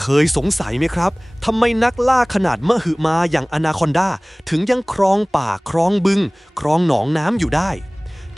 เคยสงสัยไหมครับทำไมนักล่าขนาดมหึมาอย่างอนาคอนดาถึงยังครองป่าครองบึง ครองหนองน้ำอยู่ได้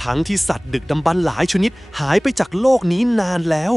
ทั้งที่สัตว์ดึกดำบรรพ์หลายชนิดหายไปจากโลกนี้นานแล้ว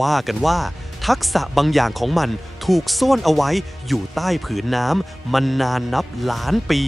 ว่ากันว่า ทักษะบางอย่างของมันถูกซ่อนเอาไว้อยู่ใต้ผืนน้ำมันนานนับล้านปี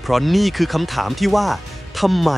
เพราะนี่คือคำถามที่ว่าทำไม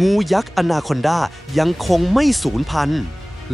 งูยักษ์อนาคอนดายังคงไม่สูญพันธุ์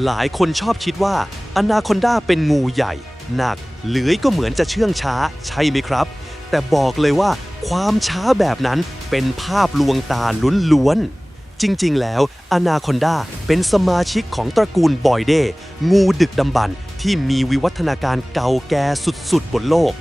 หลายคนชอบคิดว่าอนาคอนดาเป็นงูใหญ่ หนักเลื้อยก็เหมือนจะเชื่องช้า ใช่ไหมครับ แต่บอกเลยว่าความช้าแบบนั้นเป็นภาพลวงตาล้วนๆ จริงๆ แล้วอนาคอนดาเป็นสมาชิกของตระกูลบอยเดงูดึกดำบรรที่มีวิวัฒนาการเก่าแก่สุดๆ บนโลก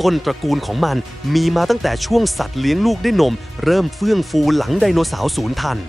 ต้นตระกูลของมันมีมาตั้งแต่ช่วงสัตว์เลี้ยงลูกด้วยนม เริ่มเฟื่องฟูหลังไดโนเสาร์สูญพันธุ์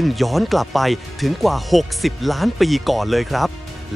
ซึ่งย้อนกลับไปถึงกว่า 60 ล้านปีก่อนเลยครับ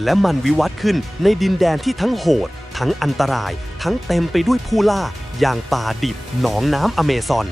และมันวิวัฒน์ขึ้นในดินแดนที่ทั้งโหด ทั้งอันตราย ทั้งเต็มไปด้วยผู้ล่า อย่างป่าดิบหนองน้ำอเมซอน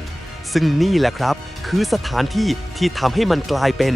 ซึ่งนี่แหละครับ คือสถานที่ที่ทำให้มันกลายเป็น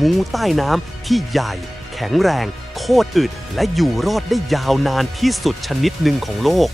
งูใต้น้ำที่ใหญ่ แข็งแรง โคตรอึด และอยู่รอดได้ยาวนานที่สุดชนิดหนึ่งของโลก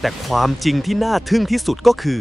แต่ความจริงที่น่าทึ่งที่สุดก็คือ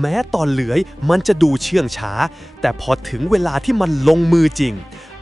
แม้ตอนเลื้อยมันจะดูเชื่องช้า แต่พอถึงเวลาที่มันลงมือจริง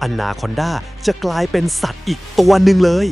อนาคอนดาจะกลายเป็นสัตว์อีกตัวหนึ่งเลย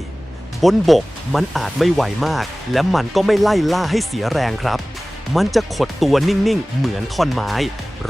บนบกมันอาจไม่ไหวมาก และมันก็ไม่ไล่ล่าให้เสียแรงครับ มันจะขดตัวนิ่งๆ เหมือนท่อนไม้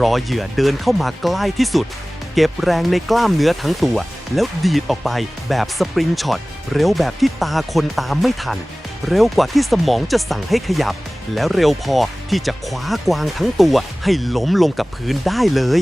รอเหยื่อเดินเข้ามาใกล้ที่สุด เก็บแรงในกล้ามเนื้อทั้งตัว แล้วดีดออกไปแบบสปริงช็อต เร็วแบบที่ตาคนตามไม่ทัน เร็วกว่าที่สมองจะสั่งให้ขยับ และเร็วพอที่จะคว้ากวางทั้งตัวให้ล้มลงกับพื้นได้เลย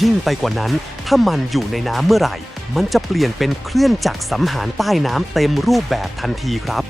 ยิ่งไปกว่านั้น ถ้ามันอยู่ในน้ำเมื่อไหร่ มันจะเปลี่ยนเป็นเคลื่อนจักรสังหารใต้น้ำเต็มรูปแบบทันทีครับ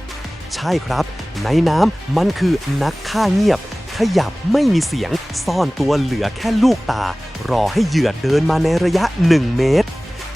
ใช่ครับ ในน้ำมันคือนักฆ่าเงียบ ขยับไม่มีเสียง ซ่อนตัวเหลือแค่ลูกตา รอให้เหยื่อเดินมาในระยะ 1 เมตร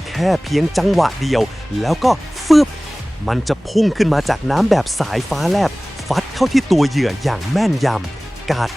แค่เพียงจังหวะเดียว แล้วก็ฟึบ มันจะพุ่งขึ้นมาจากน้ำแบบสายฟ้าแลบ ฟัดเข้าที่ตัวเหยื่ออย่างแม่นยำ กัด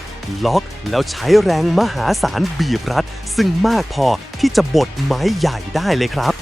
ล็อก แล้วใช้แรงมหาศาลบีบรัด ซึ่งมากพอที่จะบดไม้ใหญ่ได้เลยครับ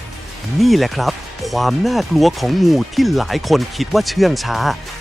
นี่แหละครับ ความน่ากลัวของงูที่หลายคนคิดว่าเชื่องช้า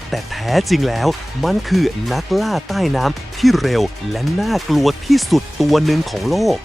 แต่แท้จริงแล้วมันคือนักล่าใต้น้ำที่เร็วและน่ากลัวที่สุดตัวหนึ่งของโลก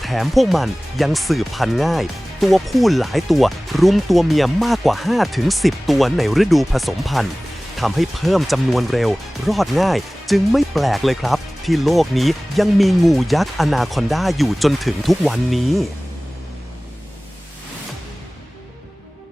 แถมพวกมันยังสืบพันธุ์ง่าย ตัวผู้หลายตัว รุมตัวเมียมากกว่า 5-10 ตัวในฤดูผสมพันธุ์ทำให้เพิ่มจำนวนเร็ว รอดง่าย จึงไม่แปลกเลยครับ ที่โลกนี้ยังมีงูยักษ์อนาคอนดาอยู่จนถึงทุกวันนี้